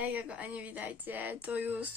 Hej, kochani, witajcie. To już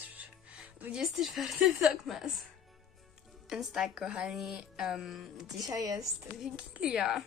24 vlogmas. Więc tak, kochani, em, dzisiaj jest Wigilia.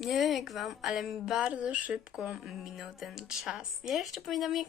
Nie wiem jak wam, ale mi bardzo szybko minął ten czas. Ja jeszcze pamiętam jak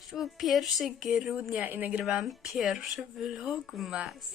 jeszcze był 1 grudnia i nagrywałam pierwszy vlogmas.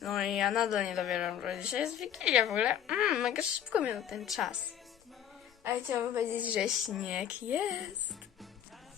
No i ja nadal nie dowierzam, że dzisiaj jest Wigilia w ogóle. Mm, mega szybko minął ten czas. Ale chciałabym powiedzieć, że śnieg jest.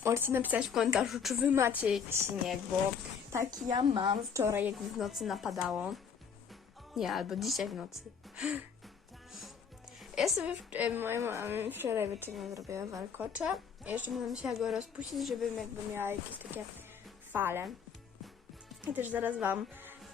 Możecie napisać w komentarzu, czy wy macie śnieg, bo taki ja mam wczoraj, jak w nocy napadało. Nie, albo dzisiaj w nocy. Ja sobie e, mama wczoraj wieczorem zrobiła warkocza. Ja Jeszcze będę musiała go rozpuścić, żebym jakby miała jakieś takie fale. I też zaraz wam,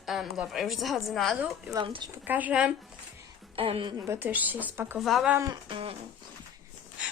em, dobra, już zachodzę na dół i wam też pokażę, em, bo też się spakowałam. Mm,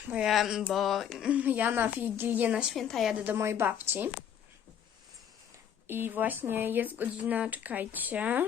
bo ja, bo ja na Wigilię na święta jadę do mojej babci. I właśnie jest godzina, czekajcie,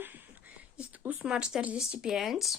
jest 8.45.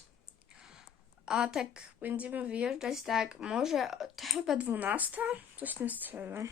A tak będziemy wyjeżdżać tak, może to chyba 12? Coś w tym stylu.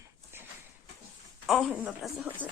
O, dobra, zachodzę.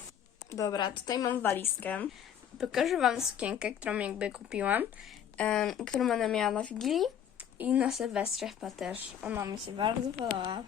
Dobra, tutaj mam walizkę. Pokażę wam sukienkę, którą jakby kupiłam, em, którą ona miała na Wigilii. I na Sylwestrze chyba też. Ona mi się bardzo podoba.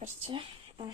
Patrzcie. O.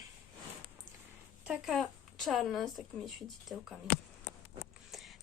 Taka czarna z takimi świecidełkami.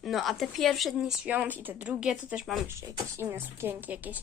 No, a te pierwsze dni świąt i te drugie, to też mam jeszcze jakieś inne sukienki, jakieś.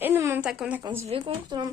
Jedną mam taką, taką zwykłą, którą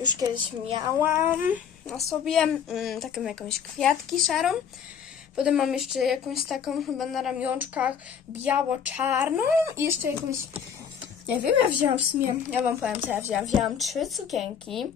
już kiedyś miałam na sobie, mm, taką jakąś kwiatki szarą. Potem mam jeszcze jakąś taką chyba na ramionczkach biało-czarną i jeszcze jakąś nie wiem, ja wzięłam w sumie, ja wam powiem co ja wzięłam. Wzięłam trzy cukienki,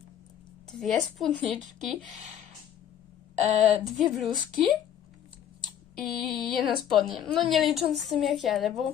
dwie spódniczki, e, dwie bluzki i jedno spodnie. No nie licząc z tym jak jadę, bo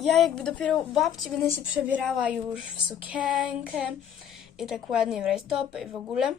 ja jakby dopiero babci będę się przebierała już w sukienkę i tak ładnie w rajstopy i w ogóle.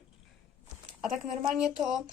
A tak normalnie to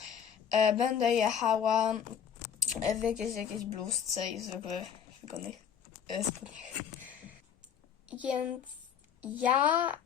e, będę jechała e, w jakiejś, jakiejś bluzce i zwykłych wygodnych e, spodniach. Więc ja,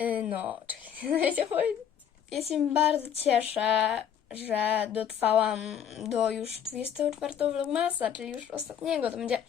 y, no, powiedzieć? ja się bardzo cieszę, że dotrwałam do już 24 vlogmasa, czyli już ostatniego. To będzie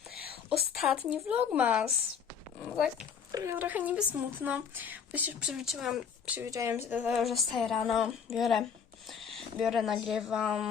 ostatni vlogmas. No tak trochę, trochę niby smutno, bo się przyzwyczaiłam, przyzwyczaiłam się do tego, że wstaję rano, biorę biorę, nagrywam.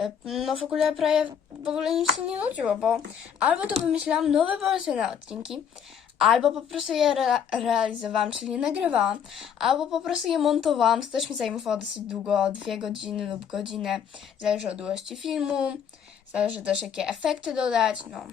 y, No w ogóle prawie w ogóle nic się nie nudziło, bo albo to wymyślałam nowe pomysły na odcinki, albo po prostu je re- realizowałam, czyli nagrywałam, albo po prostu je montowałam, co też mi zajmowało dosyć długo, dwie godziny lub godzinę, zależy od długości filmu, zależy też jakie efekty dodać, no.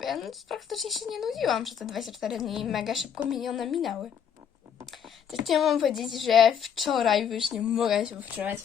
Więc praktycznie się nie nudziłam, że te 24 dni mega szybko minione minęły. Też chciałam wam powiedzieć, że wczoraj, już nie mogę się powstrzymać,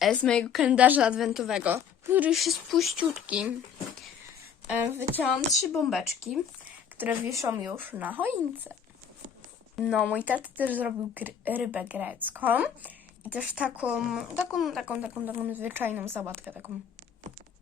e, z mojego kalendarza adwentowego, który już jest puściutki, e, wycięłam trzy bombeczki, które wiszą już na choince. No, mój tata też zrobił rybę grecką i też taką, taką, taką, taką, taką zwyczajną sałatkę, taką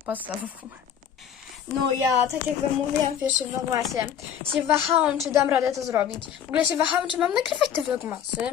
podstawową. No ja, tak jak wam mówiłam w pierwszym vlogmasie, się wahałam, czy dam radę to zrobić. W ogóle się wahałam, czy mam nagrywać te vlogmasy.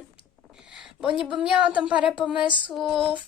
Bo niby miałam tam parę pomysłów,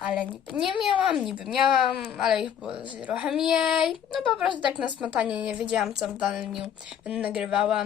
ale niby nie miałam, niby miałam, ale ich było trochę mniej. No po prostu tak na spontanie nie wiedziałam, co w danym dniu będę nagrywała.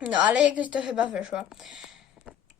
No ale jakoś to chyba wyszło.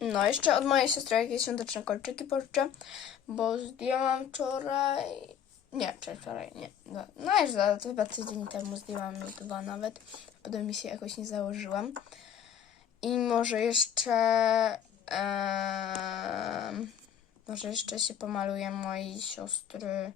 No, jeszcze od mojej siostry jakieś świąteczne kolczyki pożyczę, bo zdjęłam wczoraj... Nie, przedwczoraj, nie. No, no za, to chyba tydzień temu zdjęłam dwa nawet. Potem mi się jakoś nie założyłam. I może jeszcze... em, może jeszcze się pomaluję mojej siostry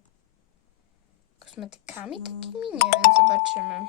kosmetykami takimi? Nie wiem, zobaczymy.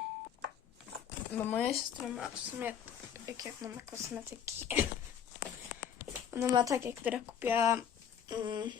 Bo moja siostra ma w sumie jak jak ma kosmetyki. Ona ma takie, które kupiła mm,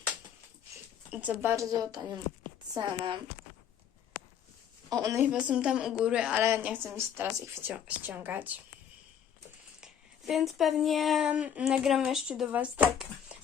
za bardzo tanią cenę. O, one chyba są tam u góry, ale nie chcę mi się teraz ich ściągać. Więc pewnie nagram jeszcze do Was tak,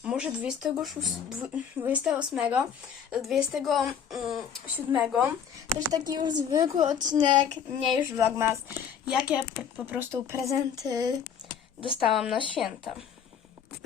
może 26, dwu- 28 do 27. Też taki już zwykły odcinek, nie już vlogmas, jakie po, prostu prezenty dostałam na święta.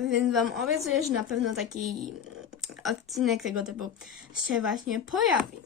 Więc Wam obiecuję, że na pewno taki odcinek tego typu się właśnie pojawi.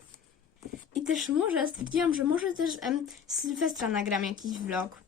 I też może stwierdziłam, że może też em, Sylwestra nagram jakiś vlog.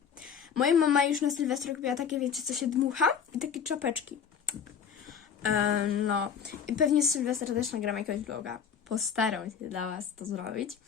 Moja mama już na Sylwestra kupiła takie, wiecie, co się dmucha i takie czapeczki. No, i pewnie z Sylwestra też nagram jakiegoś vloga. Postaram się dla Was to zrobić.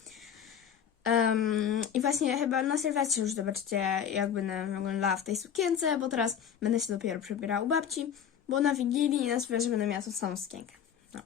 Em, I właśnie chyba na Sylwestrze już zobaczycie, jak będę wyglądała w tej sukience, bo teraz będę się dopiero przebierała u babci, bo na Wigilii i na Sylwestrze będę miała tą samą sukienkę. No.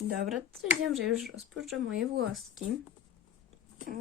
Dobra, stwierdziłam, że już rozpuszczę moje włoski.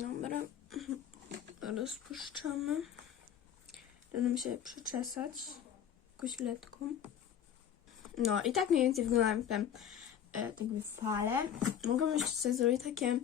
Dobra, rozpuszczamy. Będę się przeczesać kośletką. No i tak mniej więcej wyglądają te e, tak jakby fale. Mogę jeszcze sobie zrobić takie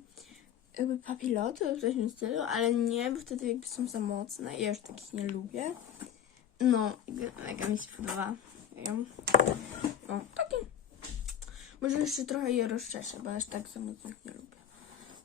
jakby papiloty lub coś w tym stylu, ale nie, bo wtedy jakby są za mocne i ja już takich nie lubię. No, mega mi się podoba. Ją. O, takie. Może jeszcze trochę je rozczeszę, bo aż tak za mocno nie lubię.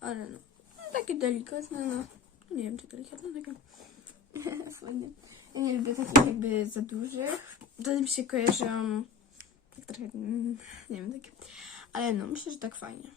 Ale no, no takie delikatne, no. Nie wiem, czy delikatne, takie. Fajnie. Ja nie lubię takich jakby za dużych. To mi się kojarzą tak trochę, mm, nie wiem, takie. Ale no, myślę, że tak fajnie.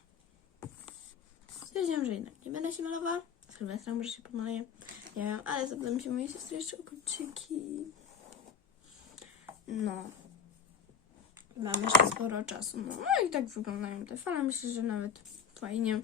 Stwierdziłam, że jednak nie będę się malowała. Sylwestra może się pomaleję. Nie wiem, ale zapytam się mojej siostry jeszcze o kolczyki. No. Mam jeszcze sporo czasu. No, no i tak wyglądają te fale. Myślę, że nawet fajnie.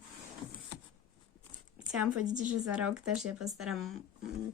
Chciałam powiedzieć, że za rok też się postaram mm,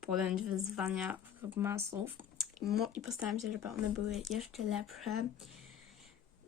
podjąć wyzwania vlogmasów i, postaram się, żeby one były jeszcze lepsze,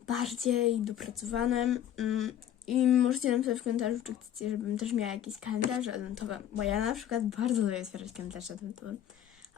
bardziej dopracowane. Mm, I możecie napisać w komentarzu, czy chcecie, żebym też miała jakieś kalendarze adwentowe, bo ja na przykład bardzo lubię otwierać kalendarze adwentowe,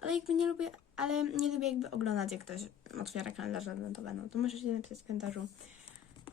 ale jakby nie lubię, ale nie lubię jakby oglądać, jak ktoś otwiera kalendarze adwentowe, no to możecie napisać w komentarzu,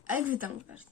a jak wy tam uważacie?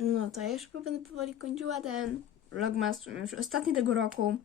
No to ja już będę powoli kończyła ten vlogmas, już ostatni tego roku.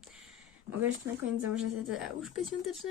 Mogę jeszcze na koniec założyć te łóżko świąteczne.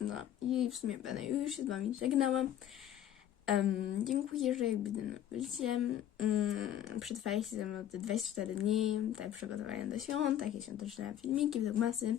No i w sumie będę już się z wami żegnała. Em, dziękuję, że jakby byliście. Um, przetrwaliście ze mną te 24 dni, te przygotowania do świąt, takie świąteczne filmiki, vlogmasy.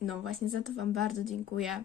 No właśnie za to wam bardzo dziękuję,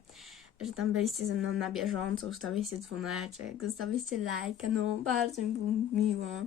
że tam byliście ze mną na bieżąco, ustawiliście dzwoneczek, zostawiliście lajka, no bardzo mi było miło.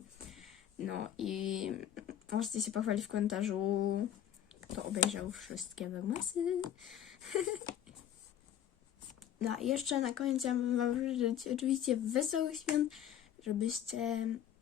No i możecie się pochwalić w komentarzu, kto obejrzał wszystkie vlogmasy. No jeszcze na koniec chciałabym Wam życzyć oczywiście wesołych świąt, żebyście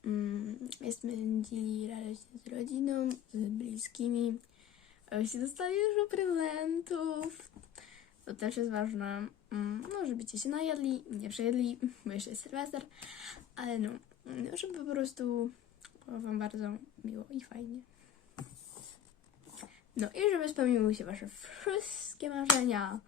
mm, spędzili radośnie z rodziną, z bliskimi, abyście dostali dużo prezentów. To też jest ważne. Mm, no, żebyście się najedli, nie przejedli, bo jeszcze jest Sylwester, ale no, no, żeby po prostu było Wam bardzo miło i fajnie. No i żeby spełniły się Wasze wszystkie marzenia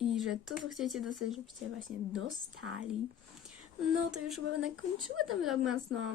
i że to, co chcecie dostać, żebyście właśnie dostali. No to już chyba będę kończyła ten vlogmas, no.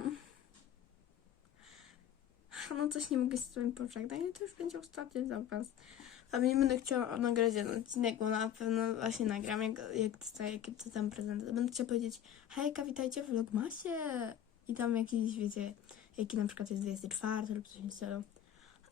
No coś nie mogę się z wami pożegnać, no to już będzie ostatni vlogmas. Pewnie będę chciała nagrać jeden odcinek, bo na pewno właśnie nagram, jak, jak dostaję jakie to tam prezenty. Będę chciała powiedzieć, hejka, witajcie w vlogmasie. I tam jakiś, wiecie, jaki na przykład jest 24 lub coś w stylu.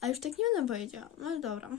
A już tak nie będę powiedziała. No dobra.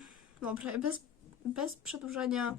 Dobra, bez, bez przedłużenia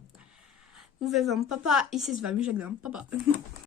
mówię wam papa i się z wami żegnam. Papa. Pa.